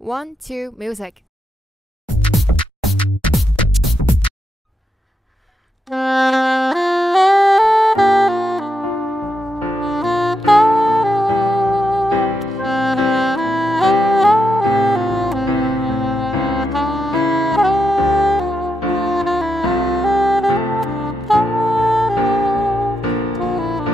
One, two, music.